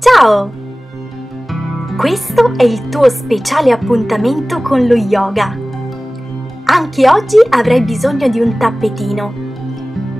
Ciao! Questo è il tuo speciale appuntamento con lo yoga. Anche oggi avrai bisogno di un tappetino.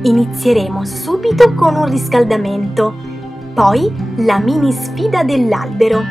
Inizieremo subito con un riscaldamento, poi la mini sfida dell'albero.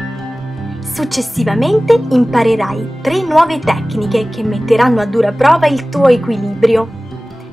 Successivamente imparerai tre nuove tecniche che metteranno a dura prova il tuo equilibrio.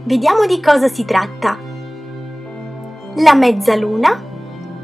Vediamo di cosa si tratta. La mezzaluna,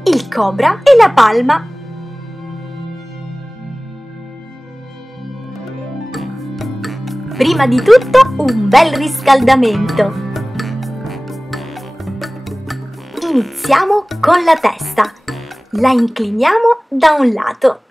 il cobra e la palma. Prima di tutto un bel riscaldamento. Iniziamo con la testa. La incliniamo da un lato.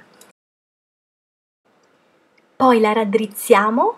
Poi la raddrizziamo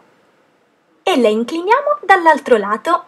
e la incliniamo dall'altro lato.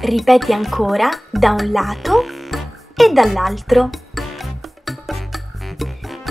Ripeti ancora da un lato e dall'altro.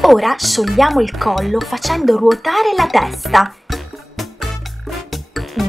Ora sciogliamo il collo facendo ruotare la testa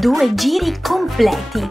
due giri completi,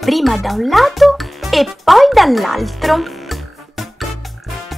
prima da un lato e poi dall'altro.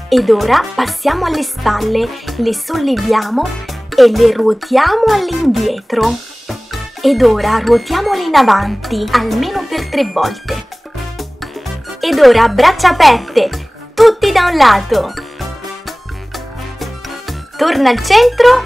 Ed ora passiamo alle spalle, le solleviamo e le ruotiamo all'indietro. Ed ora ruotiamole in avanti, almeno per tre volte. Ed ora braccia aperte, tutti da un lato. Torna al centro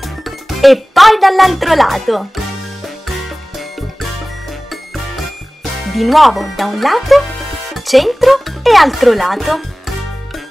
e poi dall'altro lato. di nuovo da un lato, centro e altro lato.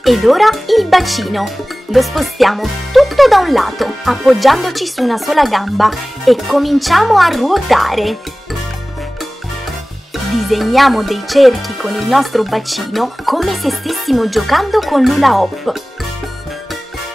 Ed ora il bacino. Lo spostiamo tutto da un lato, appoggiandoci su una sola gamba e cominciamo a ruotare. Disegniamo dei cerchi con il nostro bacino come se stessimo giocando con l'ula hop.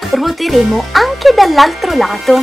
Ruoteremo anche dall'altro lato.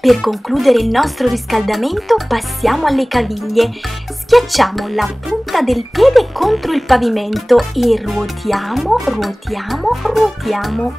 Per concludere il nostro riscaldamento passiamo alle caviglie. Schiacciamo la punta del piede contro il pavimento e ruotiamo, ruotiamo, ruotiamo.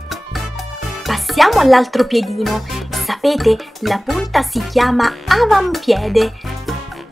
Passiamo all'altro piedino. Sapete, la punta si chiama avampiede.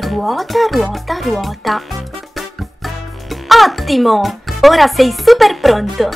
Ruota, ruota, ruota. Ottimo! Ora sei super pronto!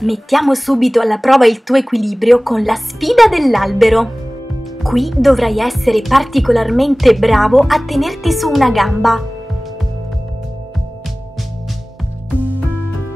Mettiamo subito alla prova il tuo equilibrio con la sfida dell'albero. Qui dovrai essere particolarmente bravo a tenerti su una gamba.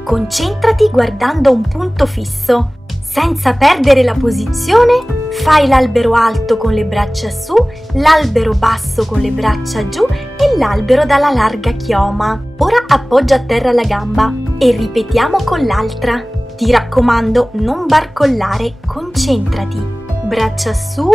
Concentrati guardando un punto fisso. Senza perdere la posizione, fai l'albero alto con le braccia su, l'albero basso con le braccia giù e l'albero dalla larga chioma. Ora appoggia a terra la gamba e ripetiamo con l'altra. Ti raccomando, non barcollare, concentrati. Braccia su,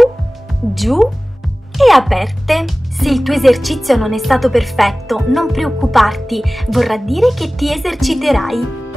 giù e aperte. Se il tuo esercizio non è stato perfetto, non preoccuparti, vorrà dire che ti eserciterai.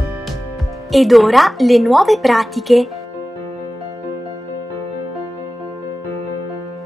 Ed ora le nuove pratiche.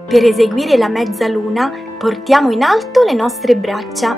Per eseguire la mezzaluna portiamo in alto le nostre braccia.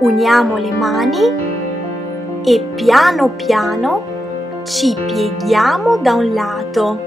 Uniamo le mani e piano piano ci pieghiamo da un lato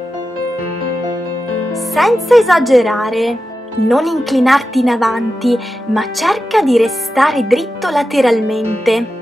senza esagerare. Non inclinarti in avanti, ma cerca di restare dritto lateralmente.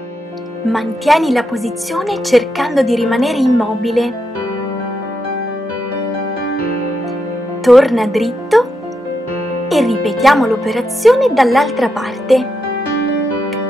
Mantieni la posizione cercando di rimanere immobile. Torna dritto e ripetiamo l'operazione dall'altra parte.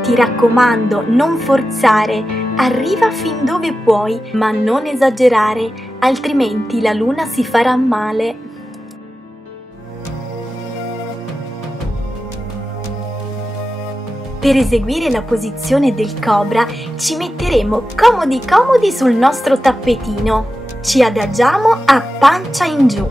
Ti raccomando, non forzare, arriva fin dove puoi, ma non esagerare, altrimenti la luna si farà male. Per eseguire la posizione del cobra ci metteremo comodi comodi sul nostro tappetino. Ci adagiamo a pancia in giù.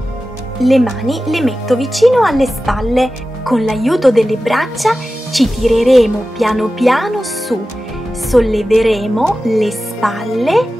Le mani le metto vicino alle spalle. Con l'aiuto delle braccia ci tireremo piano piano su. Solleveremo le spalle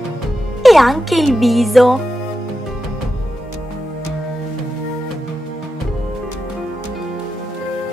e anche il viso.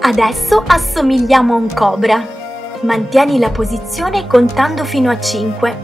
Adesso assomigliamo a un cobra. Mantieni la posizione contando fino a 5.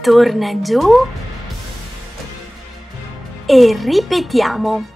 Torna giù e ripetiamo.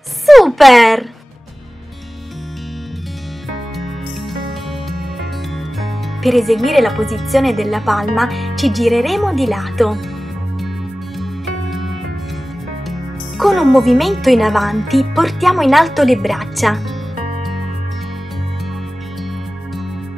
Super! Per eseguire la posizione della palma ci gireremo di lato. Con un movimento in avanti portiamo in alto le braccia.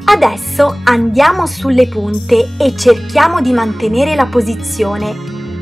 Adesso andiamo sulle punte e cerchiamo di mantenere la posizione.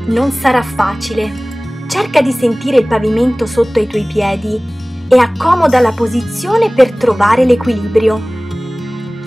Non sarà facile. Cerca di sentire il pavimento sotto i tuoi piedi e accomoda la posizione per trovare l'equilibrio.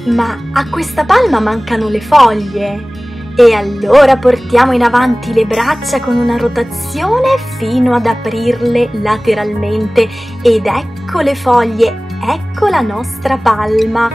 Ma a questa palma mancano le foglie. E allora portiamo in avanti le braccia con una rotazione fino ad aprirle lateralmente ed ecco le foglie, ecco la nostra palma.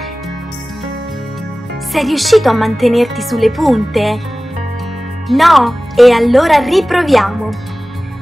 Sei riuscito a mantenerti sulle punte? No? E allora riproviamo.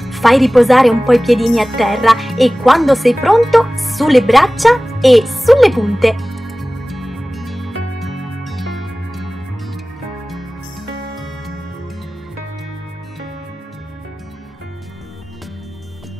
Fai riposare un po' i piedini a terra e quando sei pronto, sulle braccia e sulle punte.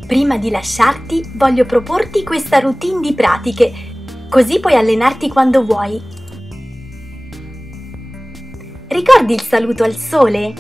Prima di lasciarti voglio proporti questa routine di pratiche, così puoi allenarti quando vuoi. Ricordi il saluto al sole?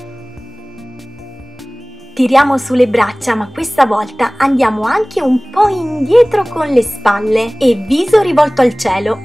Tiriamo sulle braccia ma questa volta andiamo anche un po' indietro con le spalle e viso rivolto al cielo.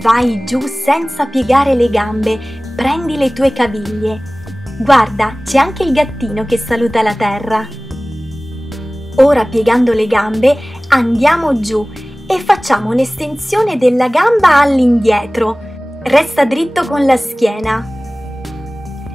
Vai giù senza piegare le gambe, prendi le tue caviglie. Guarda, c'è anche il gattino che saluta la terra. Ora piegando le gambe andiamo giù e facciamo un'estensione della gamba all'indietro. Resta dritto con la schiena.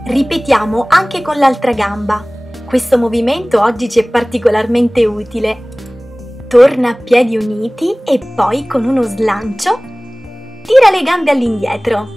Ripetiamo anche con l'altra gamba. Questo movimento oggi ci è particolarmente utile. Torna a piedi uniti e poi con uno slancio tira le gambe all'indietro.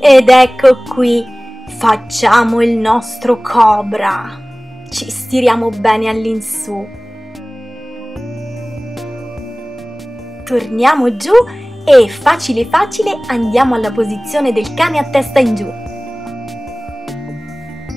Ed ecco qui, facciamo il nostro cobra ci stiriamo bene all'insù. Torniamo giù e facile facile andiamo alla posizione del cane a testa in giù.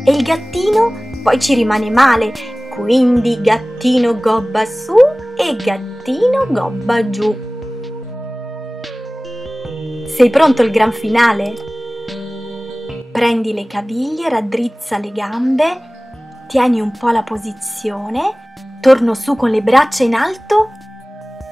E il gattino poi ci rimane male, quindi gattino gobba su e gattino gobba giù. Sei pronto al gran finale? Prendi le caviglie, raddrizza le gambe tieni un po' la posizione, torno su con le braccia in alto,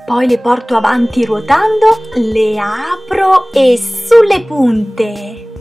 poi le porto avanti ruotando, le apro e sulle punte.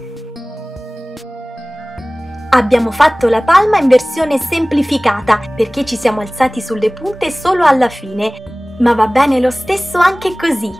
Abbiamo fatto la palma in versione semplificata perché ci siamo alzati sulle punte solo alla fine, ma va bene lo stesso anche così.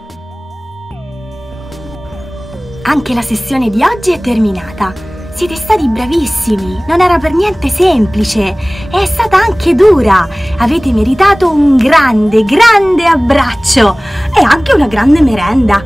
Anche la sessione di oggi è terminata. Siete stati bravissimi, non era per niente semplice, è stata anche dura. Avete meritato un grande, grande abbraccio e anche una grande merenda.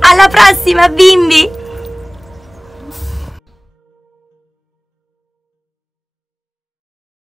Alla prossima, bimbi!